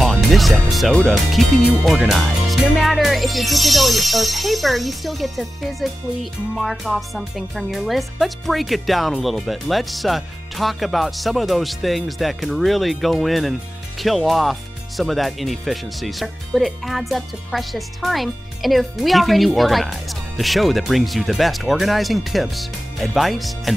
on this episode of Keeping You Organized. No matter if you're digital or paper, you still get to physically mark off something from your list. Let's break it down a little bit. Let's uh, talk about some of those things that can really go in and kill off some of that inefficiency. But it adds up to precious time. And if we Keeping already You Organized, like the show that brings you the best organizing tips, advice, and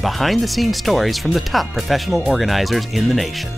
behind the scenes stories from the top professional organizers in the nation.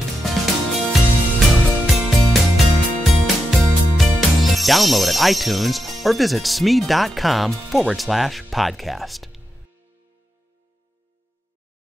Download at iTunes or visit smead.com forward slash podcast.